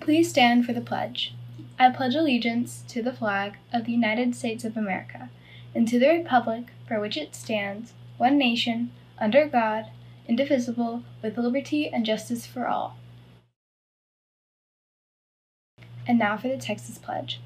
Please stand for the pledge. I pledge allegiance to the flag of the United States of America and to the republic for which it stands, one nation, under God, indivisible, with liberty and justice for all. And now for the Texas Pledge.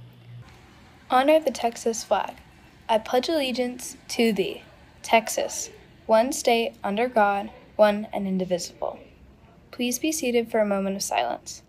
Honor the Texas flag. I pledge allegiance to thee, Texas, one state under God, one and indivisible. Please be seated for a moment of silence.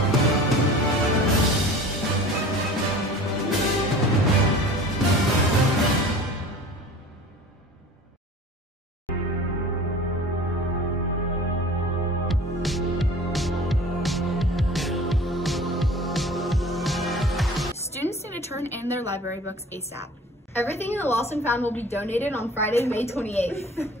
Turn in their library books ASAP. Everything in the Lost and Found will be donated on Friday, May 28th.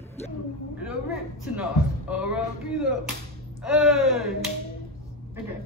Okay.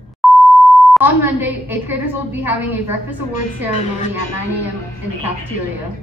On Monday, 8th graders will be having a breakfast awards ceremony at 9 a.m. in the cafeteria.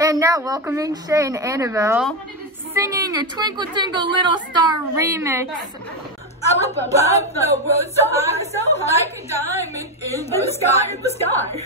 And now welcoming Shay and Annabelle, singing a Twinkle Twinkle Little Star remix. Up above the world, so high, so high, like a diamond in the sky, in the sky.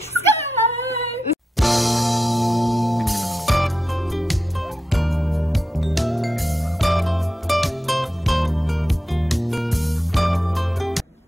Sky!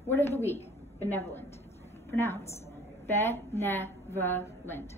Word of the week, benevolent. Pronounce benevolent.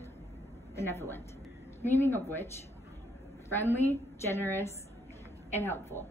Benevolent. Meaning of which, friendly, generous, and helpful.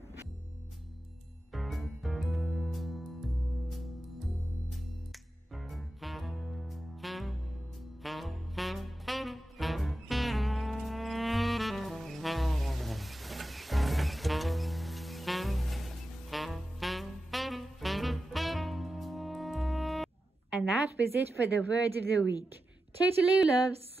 And that was it for the word of the week. Totaloo loves.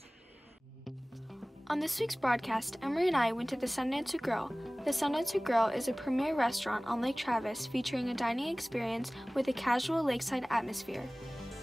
On this week's broadcast, Emery and I went to the Sundancer Grill. The Sundancer Grill is a premier restaurant on Lake Travis featuring a dining experience with a casual lakeside atmosphere.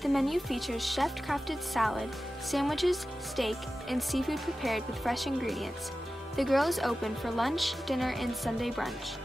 The menu features chef crafted salad, sandwiches, steak, and seafood prepared with fresh ingredients. The grill is open for lunch, dinner, and Sunday brunch.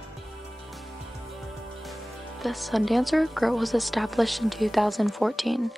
The Sundancer Grill was established in 2014.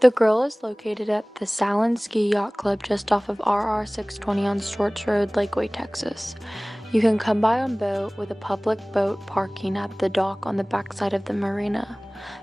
The grill is located at the Salon Ski Yacht Club just off of RR 620 on Storch Road, Lakeway, Texas. You can come by on boat with a public boat parking at the dock on the backside of the marina.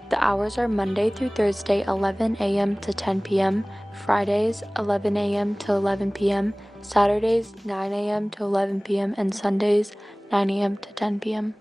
The hours are Monday through Thursday 11 a.m. to 10 p.m., Fridays 11 a.m. to 11 p.m., Saturdays 9 a.m. to 11 p.m., and Sundays 9 a.m. to 10 p.m.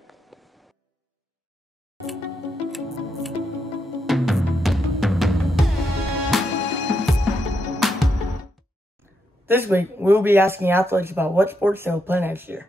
This week, we will be asking athletes about what sports they will play next year.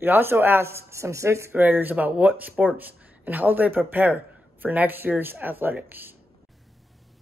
We also asked some sixth graders about what sports and how they prepare for next year's athletics.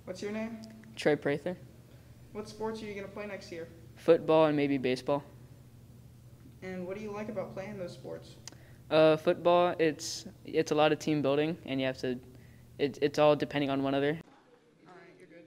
What's your name? Trey Prather. What sports are you going to play next year? Football and maybe baseball. And what do you like about playing those sports? Uh, football, it's it's a lot of team building, and you have to. It, it's all depending on one another. All right, you're good.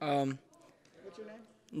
Um, What's your name?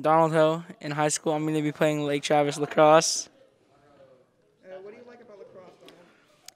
Donald Hill. In high school, I'm going to be playing Lake Travis lacrosse. Uh, what do you like about lacrosse, Donald?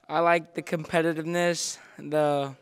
I like the competitiveness, the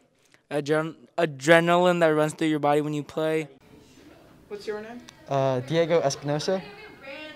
adren- adrenaline that runs through your body when you play. What's your name? Uh, Diego Espinosa,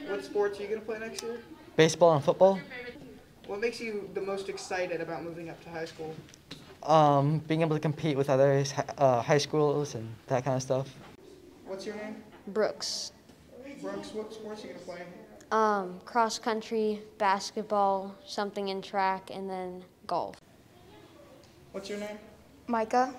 What sports are you going to play next year? baseball and football. What makes you the most excited about moving up to high school? Um, being able to compete with other uh, high schools and that kind of stuff. What's your name? Brooks. Brooks, what sports are you going to play? Um, cross country, basketball, something in track, and then golf. What's your name? Micah.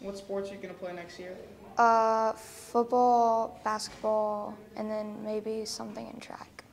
What sports are you going to play next year? Uh, football, basketball, and then maybe something in track.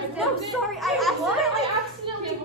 guys. No, sorry, I accidentally.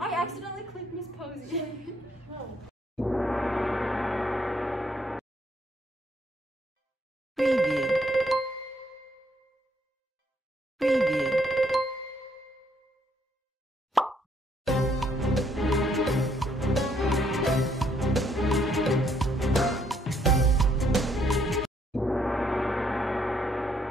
I accidentally clicked Miss Posey.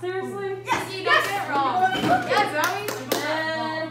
Seriously? Mm. Yes, you got it wrong. Yes, Zoe. Uh,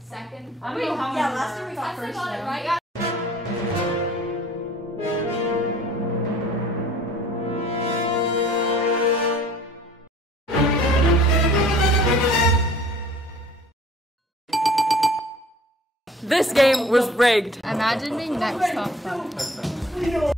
second. I don't know how yeah, last were. time we got first. got it though. right. This game was rigged. Imagine being next top five.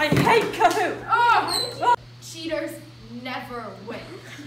I hate Kahoot. Oh! Cheaters never win.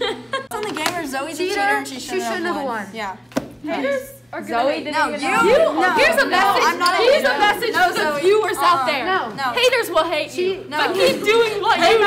on the game or Zoe's Cheater, a cheater and she she shouldn't, shouldn't have won. Yeah. Haters are gonna Zoe didn't No, you- You. no, here's a no, message. I'm not here's a message No, to the Zoe. viewers out Uh-uh. there. No. No. Haters will hate you. No. But keep doing what you do.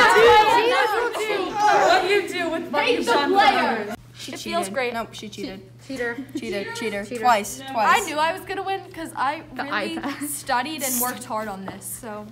Haters will do. What you do with Hate the Sean player. She It cheated. feels great. Nope, she cheated. Cheater. Cheated. Cheater. Cheater. Twice. Twice. I knew I was gonna win because I really studied and worked hard on this. So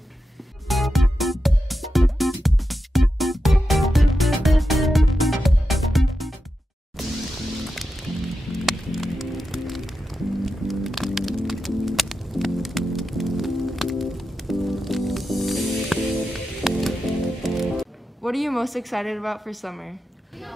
What are you most excited about for summer?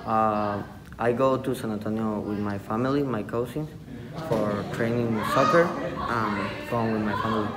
Uh, I go to San Antonio with my family, my cousins, for training soccer and fun with my family.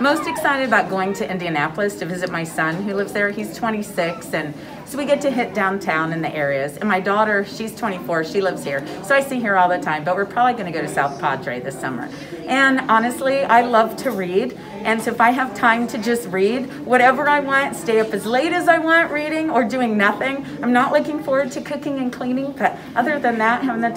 Most excited about going to Indianapolis to visit my son who lives there. He's 26 and so we get to hit downtown in the areas. And my daughter, she's 24, she lives here. So I see her all the time, but we're probably going to go to South Padre this summer. And honestly, I love to read. And so if I have time to just read whatever I want, stay up as late as I want reading or doing nothing, I'm not looking forward to cooking and cleaning, but other than that, having the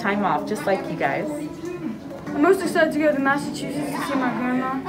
time off, just like you guys. I'm most excited to go to Massachusetts to see my grandma.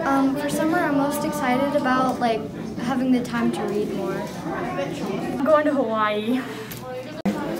Um, for summer, I'm most excited about like having the time to read more. I'm going to Hawaii.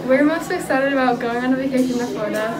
We're most excited about going on a vacation to Florida.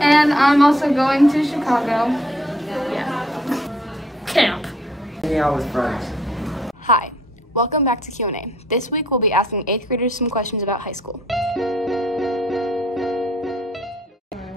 And I'm also going to Chicago. Yeah. Camp. Yeah, I was friends. Hi, welcome back to Q&A. This week we'll be asking 8th graders some questions about high school.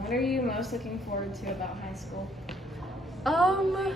What are you most looking forward to about high school? Um,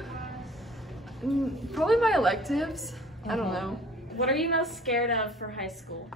mm, probably my electives. I don't know. What are you most scared of for high school?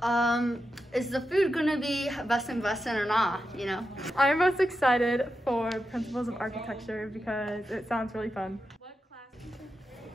Um, is the food gonna be bussin' bussin' or not, you know? I'm most excited for Principles of Architecture because it sounds really fun.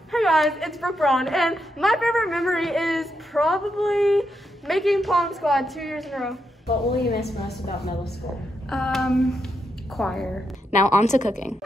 Hey guys, it's Brooke Braun, and my favorite memory is probably making Pom Squad two years in a row. What will you miss most about middle school? Um, choir. Now on to cooking.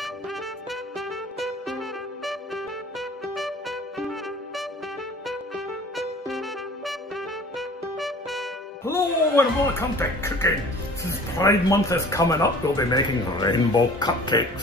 Hello and welcome to cooking. Since Pride Month is coming up, we'll be making rainbow cupcakes.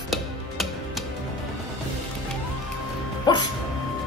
First,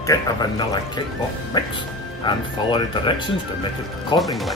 get a vanilla cake pop mix and follow the directions to make it accordingly.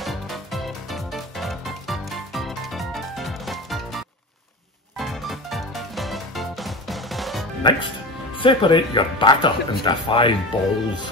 Next, separate your batter into five balls.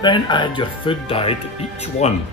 Then add your food dye to each one.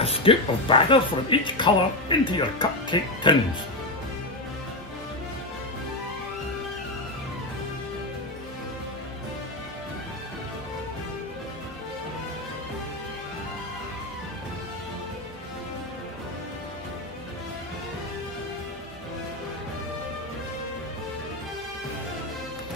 A scoop of batter from each colour into your cupcake tins.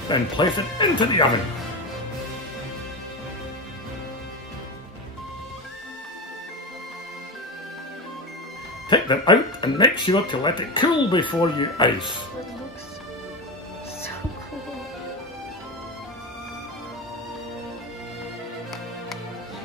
Then place it into the oven. Take them out and make sure to let it cool before you ice. It looks so cool.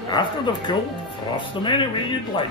After they're cooled, frost them any way you'd like.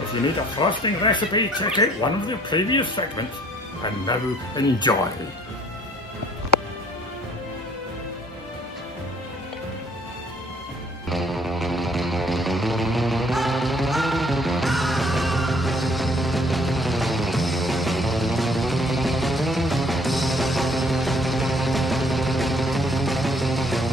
If you need a frosting recipe, check out one of the previous segments. And now, enjoy.